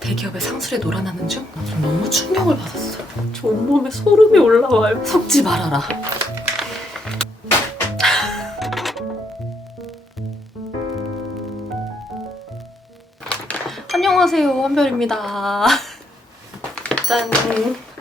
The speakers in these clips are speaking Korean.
대기업의 상술에 놀아나는 중 좀 너무 충격을 받았어요. 저 온몸에 소름이 올라와요. 속지 말아라. 안녕하세요, 한별입니다. 짠.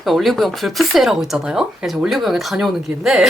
올리브영 불프 세일하고 있잖아요. 그래서 올리브영에 다녀오는 길인데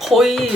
거의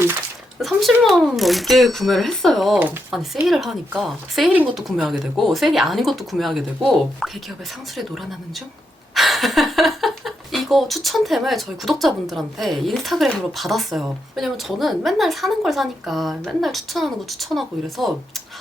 30만 원 넘게 구매를 했어요. 아니 세일을 하니까 세일인 것도 구매하게 되고 세일이 아닌 것도 구매하게 되고 대기업의 상술에 놀아나는 중? 이거 추천템을 저희 구독자분들한테 인스타그램으로 받았어요. 왜냐면 저는 맨날 사는 걸 사니까 맨날 추천하는 거 추천하고 이래서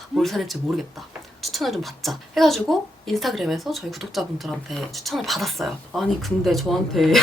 뭘 사야 될지 모르겠다. 추천을 좀 받자 해가지고 인스타그램에서 저희 구독자분들한테 추천을 받았어요. 아니 근데 저한테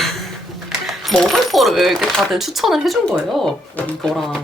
먹을 거를 이렇게 다들 추천을 해준 거예요. 뭐 이거랑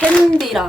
캔디랑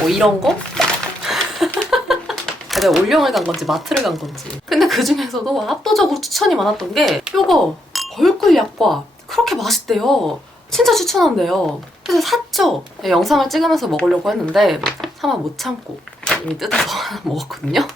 뭐 이런 거? 내가 올영을 간 건지 마트를 간 건지. 근데 그 중에서도 압도적으로 추천이 많았던 게 요거 얼굴 약과 그렇게 맛있대요. 진짜 추천한대요. 그래서 샀죠. 네, 영상을 찍으면서 먹으려고 했는데 차마 못 참고 이미 뜯어서 하나 먹었거든요.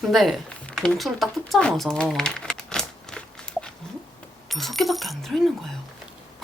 근데 봉투를 딱 뜯자마자 어? 여섯 개밖에 안 들어있는 거예요.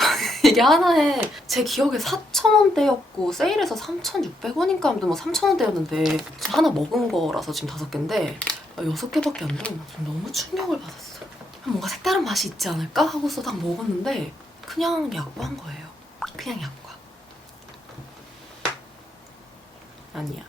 이게 하나에 제 기억에 4,000원대였고 세일해서 3,600원인가 아무튼 뭐 3,000원대였는데 하나 먹은 거라서 지금 다섯 개인데 여섯 개밖에 안좀 너무 충격을 받았어요. 뭔가 색다른 맛이 있지 않을까 하고서 딱 먹었는데 그냥 약과한 거예요. 그냥 약과. 아니야.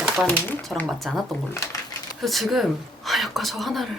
약과는 저랑 맞지 않았던 걸로. 그래서 지금 아 약과 저 하나를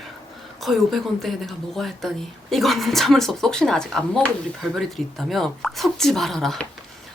거의 500원대에 내가 먹어야 했다니. 이거는 참을 수 없어. 혹시나 아직 안 먹은 우리 별별이들이 있다면 속지 말아라.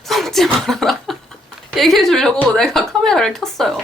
속지 말아라. 얘기해 주려고 내가 카메라를 켰어요.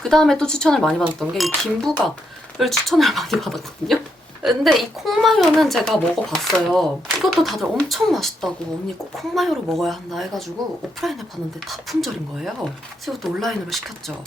그 다음에 또 추천을 많이 받았던 게 이 김부각을 추천을 많이 받았거든요. 근데 이 콩마요는 제가 먹어봤어요. 이것도 다들 엄청 맛있다고 언니 꼭 콩마요로 먹어야 한다 해가지고 오프라인에 봤는데 다 품절인 거예요. 그래서 이것도 온라인으로 시켰죠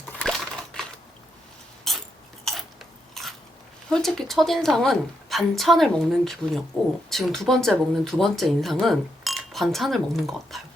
솔직히 첫 인상은 반찬을 먹는 기분이었고 지금 두 번째 먹는 두 번째 인상은 반찬을 먹는 것 같아요.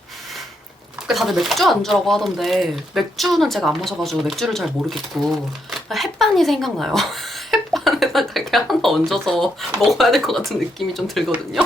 그 다들 맥주 안주라고 하던데 맥주는 제가 안 마셔가지고 맥주를 잘 모르겠고 햇반이 생각나요. 햇반에다가 이렇게 하나 얹어서 먹어야 될 것 같은 느낌이 좀 들거든요.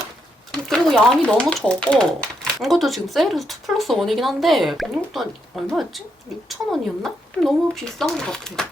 그리고 양이 너무 적어. 이것도 지금 세일해서 2 플러스 1이긴 한데 이것도 얼마였지? 6,000원이었나? 너무 비싼 것 같아요.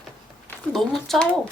너무 짜요.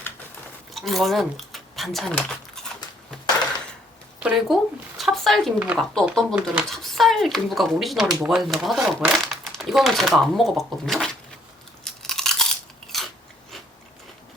이거는 반찬이야. 그리고 찹쌀 김부각. 또 어떤 분들은 찹쌀 김부각 오리지널을 먹어야 된다고 하더라고요. 이거는 제가 안 먹어봤거든요.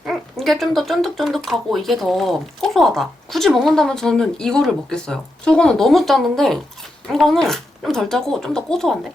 음, 이게 좀 더 쫀득쫀득하고 이게 더 고소하다. 굳이 먹는다면 저는 이거를 먹겠어요. 저거는 너무 짰는데 이거는 좀 덜 짜고 좀 더 고소한데?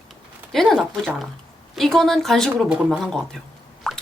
얘는 나쁘지 않아. 이거는 간식으로 먹을 만한 것 같아요.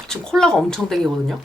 지금 콜라가 엄청 땡기거든요.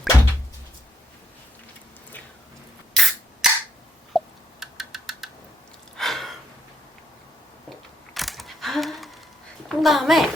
그다음에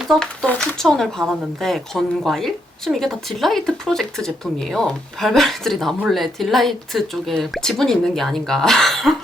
이것도 추천을 받았는데 건과일? 지금 이게 다 딜라이트 프로젝트 제품이에요. 별별들이 나 몰래 딜라이트 쪽에 지분이 있는 게 아닌가.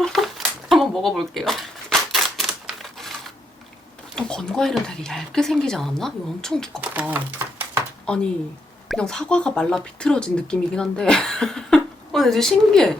한번 먹어볼게요. 어, 건과일은 되게 얇게 생기지 않았나? 이거 엄청 두껍다. 아니 그냥 사과가 말라 비틀어진 느낌이긴 한데 어, 근데 신기해.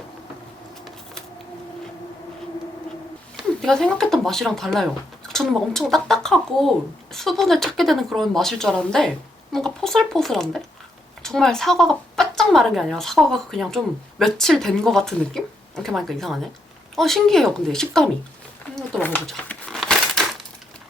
음, 내가 생각했던 맛이랑 달라요. 저는 막 엄청 딱딱하고 수분을 찾게 되는 그런 맛일 줄 알았는데 뭔가 포슬포슬한데? 정말 사과가 바짝 마른 게 아니라 사과가 그냥 좀 며칠 된 것 같은 느낌? 이렇게 말하니까 이상하네. 어 신기해요 근데 식감이. 이것도 먹어보자.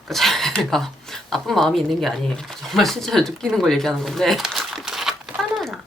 그러니까 제가 나쁜 마음이 있는 게 아니에요. 정말 실제로 느끼는 걸 얘기하는 건데. 바나나.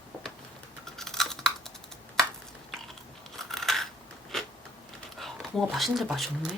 뭔가 맛있는데 맛이 없네.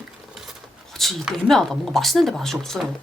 진짜 애매하다. 뭔가 맛있는데 맛이 없어요.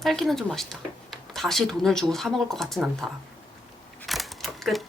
딸기는 좀 맛있다. 다시 돈을 주고 사 먹을 것 같진 않다. 끝.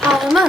다음은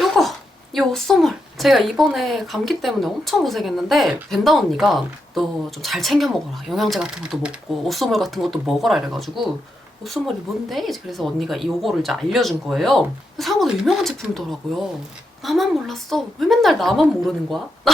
요거. 이 옷소몰. 제가 이번에 감기 때문에 엄청 고생했는데 벤다 언니가 너 좀 잘 챙겨 먹어라. 영양제 같은 것도 먹고 옷소몰 같은 것도 먹어라 이래가지고 옷소몰이 뭔데? 그래서 언니가 이거를 이제 알려준 거예요. 생각보다 유명한 제품이더라고요. 나만 몰랐어. 왜 맨날 나만 모르는 거야?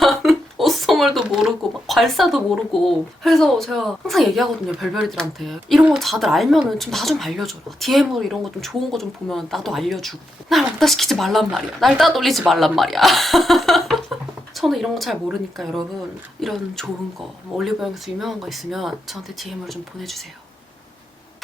나만 옷소 앰플머물도 모르고 막 괄사도 모르고. 그래서 제가 항상 얘기하거든요 별별이들한테. 이런 거 다들 알면은 좀 나 좀 알려줘라. DM으로 이런 거 좀 좋은 거 좀 보면 나도 알려주고. 날 왕따 시키지 말란 말이야. 날 따돌리지 말란 말이야. 저는 이런 거 잘 모르니까 여러분 이런 좋은 거뭐 올리브영에서 유명한 거 있으면 저한테 DM으로 좀 보내주세요.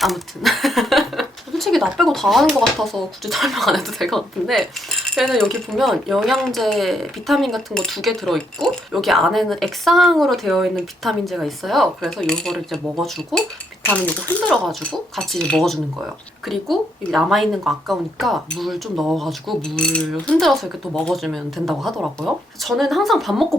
아무튼 솔직히 나 빼고 다 하는 것 같아서 굳이 설명 안 해도 될 것 같은데 얘는 여기 보면 영양제 비타민 같은 거 두 개 들어있고 여기 안에는 액상으로 되어 있는 비타민제가 있어요. 그래서 이거를 이제 먹어주고 비타민 이거 흔들어가지고 같이 이제 먹어주는 거예요. 그리고 남아있는 거 아까우니까 물 좀 넣어가지고 물 흔들어서 이렇게 또 먹어주면 된다고 하더라고요. 저는 항상 밥 먹고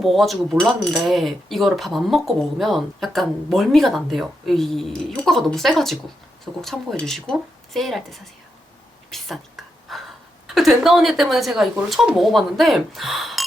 먹어가지고 몰랐는데 이거를 밥 안 먹고 먹으면 약간 멀미가 난대요. 이 효과가 너무 세가지고. 그래서 꼭 참고해 주시고 세일할 때 사세요. 비싸니까. 된다 언니 때문에 제가 이거를 처음 먹어봤는데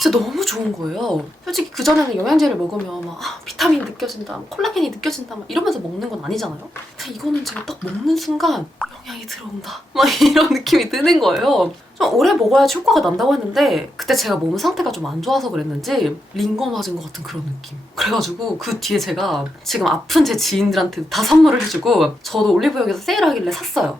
진짜 너무 좋은 거예요. 솔직히 그전에는 영양제를 먹으면 막 아, 비타민 느껴진다, 뭐 콜라겐이 느껴진다 막 이러면서 먹는 건 아니잖아요. 근데 이거는 제가 딱 먹는 순간 영양이 들어온다 막 이런 느낌이 드는 거예요. 좀 오래 먹어야지 효과가 난다고 했는데 그때 제가 몸 상태가 좀 안 좋아서 그랬는지 링거 맞은 것 같은 그런 느낌. 그래가지고 그 뒤에 제가 지금 아픈 제 지인들한테 다 선물을 해주고 저도 올리브영에서 세일하길래 샀어요.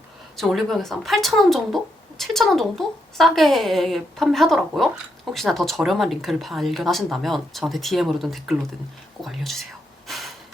지금 올리브영에서 한 8,000원 정도? 7,000원 정도? 싸게 판매하더라고요. 혹시나 더 저렴한 링크를 발견하신다면 저한테 DM으로든 댓글로든 꼭 알려주세요.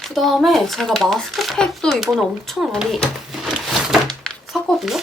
그 다음에 제가 마스크팩도 이번에 엄청 많이 샀거든요.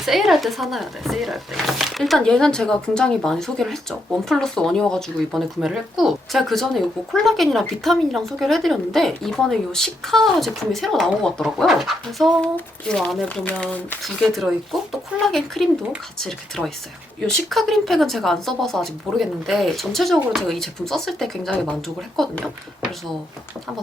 세일할 때 사놔야 돼, 세일할 때. 일단 얘는 제가 굉장히 많이 소개를 했죠. 원 플러스 원이어가지고 이번에 구매를 했고 제가 그 전에 이거 콜라겐이랑 비타민이랑 소개를 해드렸는데 이번에 이 시카 제품이 새로 나온 것 같더라고요. 그래서 이 안에 보면 두 개 들어있고 또 콜라겐 크림도 같이 이렇게 들어있어요. 이 시카 그린팩은 제가 안 써봐서 아직 모르겠는데 전체적으로 제가 이 제품 썼을 때 굉장히 만족을 했거든요. 그래서 한번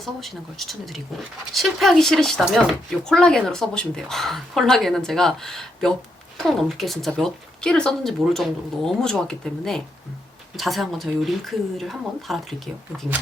써보시는 걸 추천해드리고 실패하기 싫으시다면 이 콜라겐으로 써보시면 돼요. 콜라겐은 제가 몇 통 넘게 진짜 몇 끼를 썼는지 모를 정도로 너무 좋았기 때문에 음, 자세한 건 제가 이 링크를 한번 달아드릴게요. 여긴가?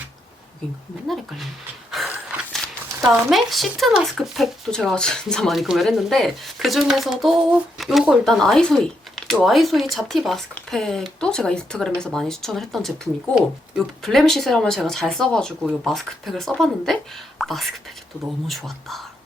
여긴가? 맨날 헷갈리네. 그 다음에 시트 마스크 팩도 제가 진짜 많이 구매를 했는데 그 중에서도 요거 일단 아이소이 이 아이소이 자티 마스크팩도 제가 인스타그램에서 많이 추천을 했던 제품이고 이 블레미쉬 세럼을 제가 잘 써가지고 이 마스크팩을 써봤는데 마스크팩이 또 너무 좋았다.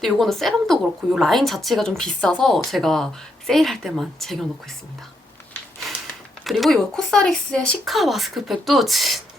근데 이거는 세럼도 그렇고 이 라인 자체가 좀 비싸서 제가 세일할 때만 쟁여놓고 있습니다. 그리고 이 코사릭스의 시카 마스크팩도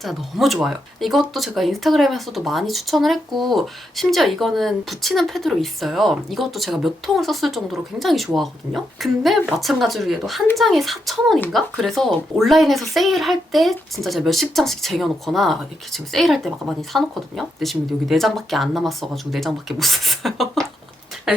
진짜 너무 좋아요. 이것도 제가 인스타그램에서도 많이 추천을 했고 심지어 이거는 붙이는 패드로 있어요. 이것도 제가 몇 통을 썼을 정도로 굉장히 좋아하거든요. 근데 마찬가지로 얘도 한 장에 4,000원인가? 그래서 온라인에서 세일할 때 진짜 제가 몇십 장씩 쟁여놓거나 이렇게 지금 세일할 때 막 많이 사놓거든요. 근데 지금 여기 4장밖에 안 남았어가지고 4장밖에 못 샀어요.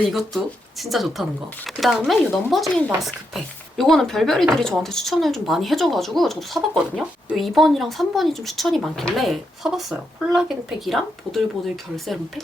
이것도 진짜 좋다는 거. 그 다음에 이 넘버즈인 마스크팩. 이거는 별별이들이 저한테 추천을 좀 많이 해줘가지고 저도 사봤거든요. 요 2번이랑 3번이 좀 추천이 많길래 사봤어요. 콜라겐 팩이랑 보들보들 결세럼 팩.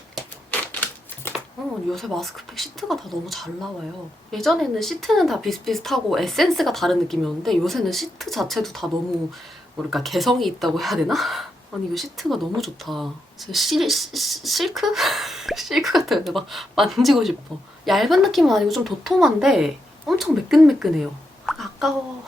어, 요새 마스크팩 시트가 다 너무 잘 나와요. 예전에는 시트는 다 비슷비슷하고 에센스가 다른 느낌이었는데 요새는 시트 자체도 다 너무 뭐랄까 개성이 있다고 해야 되나? 아니 이거 시트가 너무 좋다. 실, 시, 시- 실크? 실크 같아요. 막 만지고 싶어. 얇은 느낌은 아니고 좀 도톰한데 엄청 매끈매끈해요. 아, 아까워.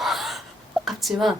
아깝지만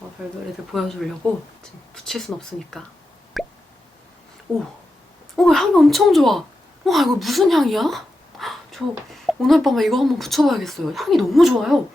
어, 별별이들 보여주려고 지금 붙일 순 없으니까. 오, 오 향이 엄청 좋아. 와 이거 무슨 향이야? 저 오늘 밤에 이거 한번 붙여봐야겠어요. 향이 너무 좋아요.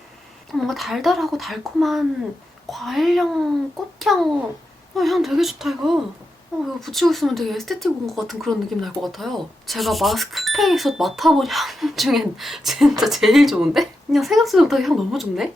뭔가 달달하고 달콤한 과일향, 꽃향. 어, 향 되게 좋다 이거. 어, 이거 붙이고 있으면 되게 에스테틱 온 것 같은 그런 느낌 날 것 같아요. 제가 마스크팩에서 맡아본 향 중엔 진짜 제일 좋은데? 그냥 생각지도 못하게 향 너무 좋네?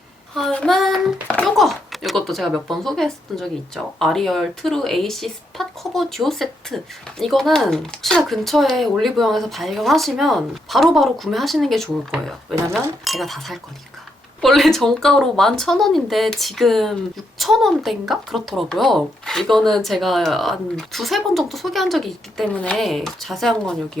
다음은 요거! 이것도 제가 몇 번 소개했었던 적이 있죠. 아리얼 트루 AC 스팟 커버 듀오 세트. 이거는 혹시나 근처에 올리브영에서 발견하시면 바로바로 구매하시는 게 좋을 거예요. 왜냐면 제가 다 살 거니까. 원래 정가로 11,000원인데 지금 6,000원대인가? 그렇더라고요. 이거는 제가 한 두세 번 정도 소개한 적이 있기 때문에 자세한 건 여기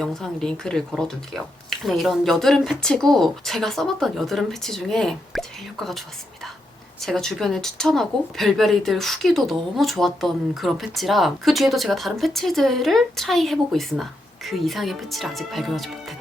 영상 링크를 걸어둘게요. 근데 이런 여드름 패치고 제가 써봤던 여드름 패치 중에 제일 효과가 좋았습니다. 제가 주변에 추천하고 별별이들 후기도 너무 좋았던 그런 패치라 그 뒤에도 제가 다른 패치들을 트라이 해보고 있으나 그 이상의 패치를 아직 발견하지 못했다.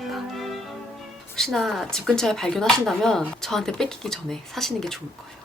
혹시나 집 근처에 발견하신다면 저한테 뺏기기 전에 사시는 게 좋을 거예요.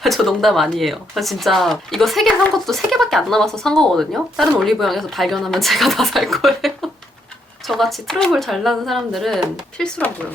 저 농담 아니에요. 저 진짜 이거 세개산 것도 세 개밖에 안 남아서 산 거거든요. 다른 올리브영에서 발견하면 제가 다 살 거예요. 저같이 트러블 잘 나는 사람들은 필수라고요.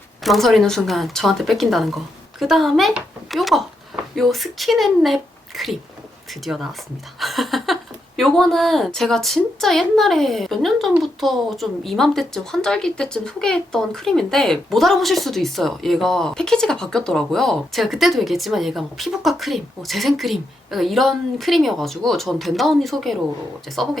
망설이는 순간 저한테 뺏긴다는 거. 그 다음에 요거. 요 스킨앤랩 크림. 드디어 나왔습니다. 요거는 제가 진짜 옛날에 몇 년 전부터 좀 이맘때쯤 환절기 때쯤 소개했던 크림인데 못 알아보실 수도 있어요. 얘가 패키지가 바뀌었더라고요. 제가 그때도 얘기했지만 얘가 뭐 피부과 크림, 뭐 재생 크림 이런 크림이어가지고 전 된다 언니 소개로 이제 써보게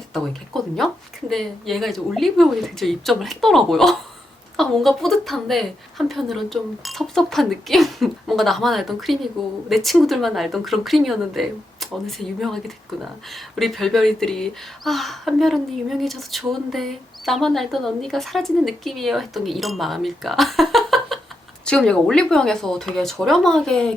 됐다고 얘기했거든요. 근데 얘가 이제 올리브영에 드디어 입점을 했더라고요. 아 뭔가 뿌듯한데 한편으론 좀 섭섭한 느낌? 뭔가 나만 알던 크림이고 내 친구들만 알던 그런 크림이었는데 어느새 유명하게 됐구나. 우리 별별이들이 아 한별 언니 유명해져서 좋은데 나만 알던 언니가 사라지는 느낌이에요 했던 게 이런 마음일까? 지금 얘가 올리브영에서 되게 저렴하게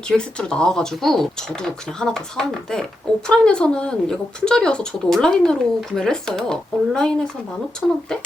기획 세트로 나와가지고 저도 그냥 하나 더 사왔는데 오프라인에서는 얘가 품절이어서 저도 온라인으로 구매를 했어요. 온라인에서 15,000원대?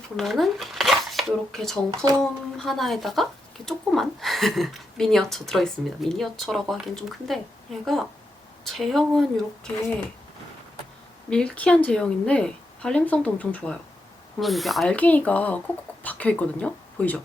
보면은 이렇게 정품 하나에다가 이렇게 조그만 미니어처 들어있습니다. 미니어처라고 하기엔 좀 큰데 얘가 제형은 이렇게 밀키한 제형인데 발림성도 엄청 좋아요. 보면 이게 알갱이가 콕콕콕 박혀있거든요? 보이죠?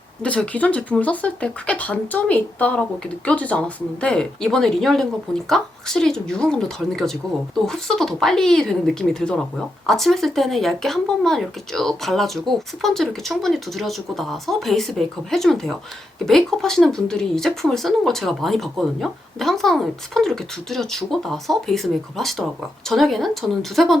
근데 제가 기존 제품을 썼을 때 크게 단점이 있다라고 이렇게 느껴지지 않았었는데 이번에 리뉴얼된 거 보니까 확실히 좀 유분감도 덜 느껴지고 또 흡수도 더 빨리 되는 느낌이 들더라고요. 아침에 쓸 때는 얇게 한 번만 이렇게 쭉 발라주고 스펀지로 이렇게 충분히 두드려주고 나서 베이스 메이크업 해주면 돼요. 메이크업 하시는 분들이 이 제품을 쓰는 걸 제가 많이 봤거든요. 근데 항상 스펀지로 이렇게 두드려주고 나서 베이스 메이크업을 하시더라고요. 저녁에는 저는 두세 번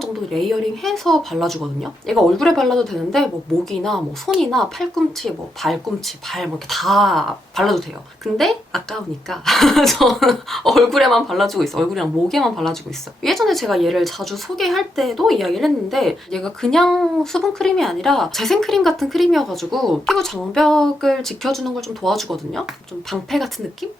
정도 레이어링 해서 발라주거든요. 얘가 얼굴에 발라도 되는데 뭐 목이나 뭐 손이나 팔꿈치, 뭐 발꿈치, 발 뭐 이렇게 다 발라도 돼요. 근데 아까우니까 저는 얼굴에만 발라주고 있어. 얼굴이랑 목에만 발라주고 있어. 예전에 제가 얘를 자주 소개할 때도 이야기를 했는데 얘가 그냥 수분 크림이 아니라 재생 크림 같은 크림이어가지고 피부 장벽을 지켜주는 걸 좀 도와주거든요. 좀 방패 같은 느낌?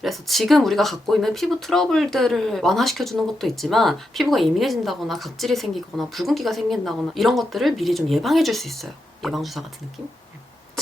그래서 지금 우리가 갖고 있는 피부 트러블들을 완화시켜주는 것도 있지만 피부가 예민해진다거나 각질이 생기거나 붉은기가 생긴다거나 이런 것들을 미리 좀 예방해줄 수 있어요. 예방주사 같은 느낌?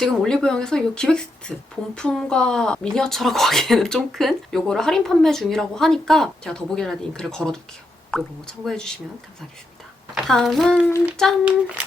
지금 올리브영에서 이 기획 세트 본품과 미니어처라고 하기에는 좀 큰 요거를 할인 판매 중이라고 하니까 제가 더보기란에 링크를 걸어둘게요. 요거 참고해주시면 감사하겠습니다. 다음은 짠!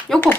요거!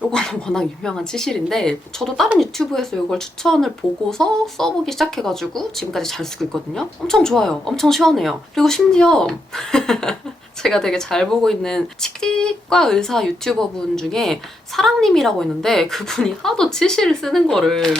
요거는 워낙 유명한 치실인데 저도 다른 유튜브에서 이걸 추천을 보고서 써보기 시작해가지고 지금까지 잘 쓰고 있거든요. 엄청 좋아요. 엄청 시원해요. 그리고 심지어 제가 되게 잘 보고 있는 치과 의사 유튜버분 중에 사랑님이라고 있는데 그분이 하도 치실을 쓰는 거를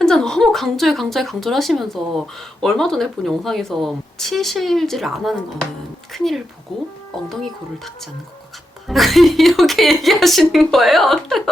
혼자 너무 강조해 강조해 강조를 하시면서 얼마 전에 본 영상에서 치실질을 안 하는 거는 큰일을 보고 엉덩이 고를 닦지 않는 것과 같다. 이렇게 얘기하시는 거예요.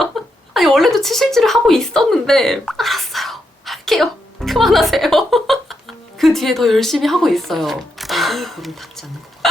아니 원래도 치실질을 하고 있었는데 알았어요. 할게요. 그만하세요. 그 뒤에 더 열심히 하고 있어요. 엉덩이 고를 닦지 않는 것과.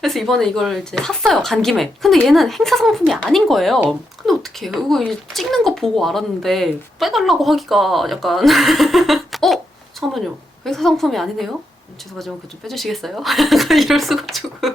그래서 이번에 이걸 이제 샀어요. 간 김에. 근데 얘는 행사 상품이 아닌 거예요. 근데 어떡해. 이거 찍는 거 보고 알았는데 빼달라고 하기가 약간 어? 잠깐만요. 행사 상품이 아니네요? 음, 죄송하지만 그거 좀 빼주시겠어요? 이럴 수가 조금.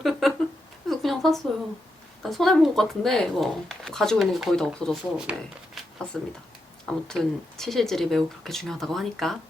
그래서 그냥 샀어요. 약간 손해본 것 같은데 뭐 가지고 있는 게 거의 다 없어져서 네 샀습니다. 아무튼 치실질이 매우 그렇게 중요하다고 하니까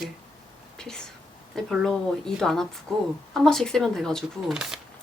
네 필수. 별로 이도 안 아프고 한 번씩 쓰면 돼가지고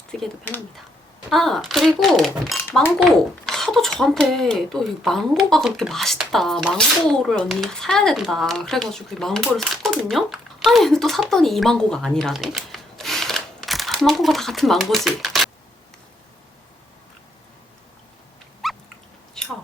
쓰기에도 편합니다. 아 그리고 망고. 하도 저한테 또 이 망고가 그렇게 맛있다. 망고를 언니 사야 된다. 그래가지고 이 망고를 샀거든요? 아니 근데 또 샀더니 이 망고가 아니라네. 망고가 다 같은 망고지. 샤.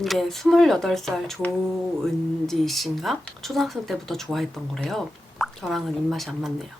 이게 28살 조은지 씨인가? 초등학생 때부터 좋아했던 거래요. 저랑은 입맛이 안 맞네요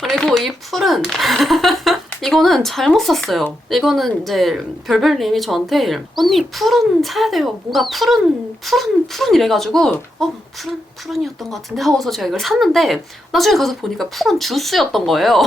그리고 이 풀은 이거는 잘못 샀어요. 이거는 이제 별별님이 저한테 언니 푸른 사야 돼요. 뭔가 푸른 푸른 푸른 이래가지고 어 푸른 푸른이었던 것 같은데 하고서 제가 이걸 샀는데 나중에 가서 보니까 푸른 주스였던 거예요.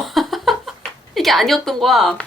이게 아니었던 거야.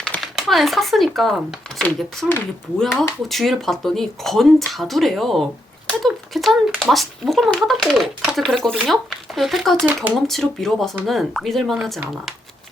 아 샀으니까 그래서 이게 푸른 이게 뭐야 하고 뒤를 봤더니 건 자두래요. 그래도 괜찮은 맛이 먹을만 하다고 다들 그랬거든요. 여태까지의 경험치로 미뤄봐서는 믿을만 하지 않아.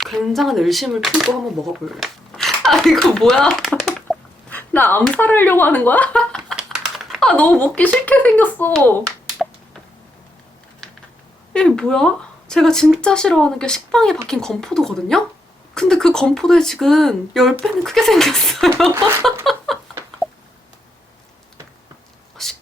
굉장한 의심을 품고 한번 먹어볼래. 아 이거 뭐야? 나 암살하려고 하는 거야? 아 너무 먹기 싫게 생겼어. 이게 뭐야? 제가 진짜 싫어하는 게 식빵에 박힌 건포도거든요? 근데 그 건포도에 지금 10배는 크게 생겼어요.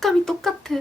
식감이 똑같아.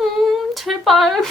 음, 제발.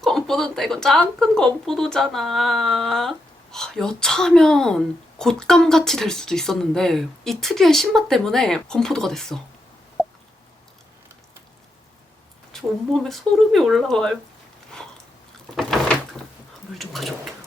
건포도인데 이거 짱큰 건포도잖아. 하, 여차하면 곶감같이 될 수도 있었는데 이 특유의 신맛 때문에 건포도가 됐어. 저 온몸에 소름이 올라와요. 물 좀 가져올게요.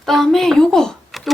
그다음에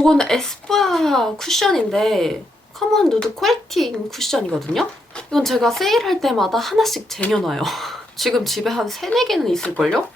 요거 요거는 에스쁘아 쿠션인데 커먼 누드 코렉팅 쿠션이거든요. 이건 제가 세일할 때마다 하나씩 쟁여놔요. 지금 집에 한 3, 4개는 있을걸요?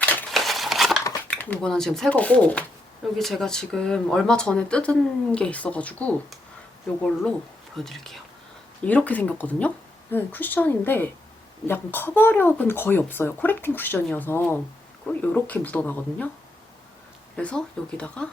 이거는 지금 새 거고 여기 제가 지금 얼마 전에 뜯은 게 있어가지고 이걸로 보여드릴게요. 이렇게 생겼거든요? 네, 쿠션인데 약간 커버력은 거의 없어요. 코렉팅 쿠션이어서 이렇게 묻어나거든요. 그래서 여기다가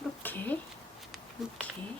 이렇게 이렇게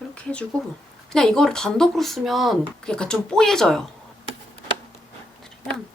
이렇게 해주고 그냥 이거를 단독으로 쓰면 약간 좀 뽀얘져요. 그러면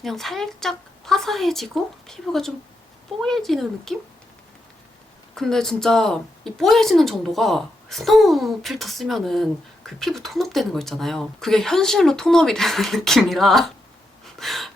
그냥 살짝 화사해지고 피부가 좀 뽀얘지는 느낌? 근데 진짜 이 뽀얘지는 정도가 스노우 필터 쓰면은 그 피부 톤업 되는 거 있잖아요. 그게 현실로 톤업이 되는 느낌이라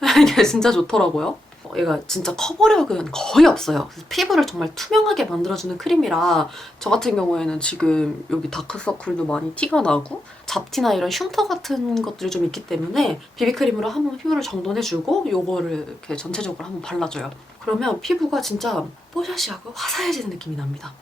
이게 진짜 좋더라고요. 어, 얘가 진짜 커버력은 거의 없어요. 피부를 정말 투명하게 만들어주는 크림이라 저 같은 경우에는 지금 여기 다크서클도 많이 티가 나고 잡티나 이런 흉터 같은 것들이 좀 있기 때문에 비비크림으로 한번 피부를 정돈해주고 요거를 이렇게 전체적으로 한번 발라줘요. 그러면 피부가 진짜 뽀샤시하고 화사해지는 느낌이 납니다.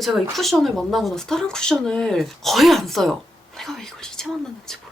제가 이 쿠션을 만나고 나서 다른 쿠션을 거의 안 써요. 내가 왜 이걸 이제 만났는지 몰라.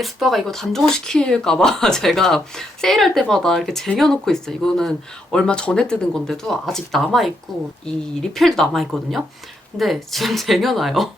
에스쁘아가 이거 단종시킬까봐 제가 세일할 때마다 이렇게 쟁여놓고 있어요. 이거는 얼마 전에 뜯은 건데도 아직 남아있고 이 리필도 남아있거든요. 근데 지금 쟁여놔요.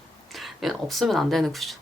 없으면 안 되는 쿠션.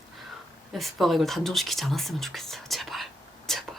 에스쁘아가 이걸 단종시키지 않았으면 좋겠어요. 제발. 제발.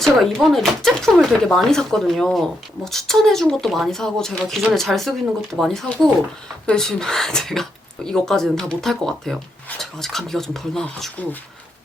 제가 이번에 립 제품을 되게 많이 샀거든요. 뭐 추천해준 것도 많이 사고 제가 기존에 잘 쓰고 있는 것도 많이 사고 근데 지금 제가 이것까지는 다 못할 것 같아요. 제가 아직 감기가 좀 덜 나와가지고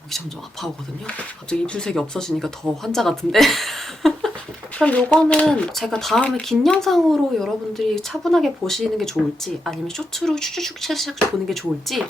목이 점점 아파오거든요. 갑자기 입술색이 없어지니까 더 환자 같은데. 그럼 요거는 제가 다음에 긴 영상으로 여러분들이 차분하게 보시는 게 좋을지 아니면 쇼츠로 슈슈슉 보는 게 좋을지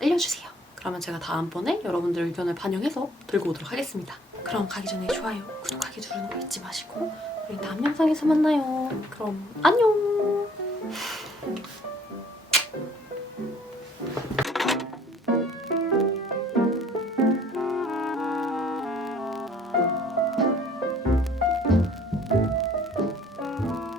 알려주세요. 그러면 제가 다음번에 여러분들 의견을 반영해서 들고 오도록 하겠습니다. 그럼 가기 전에 좋아요, 구독하기 누르는 거 잊지 마시고 우리 다음 영상에서 만나요. 그럼 안녕!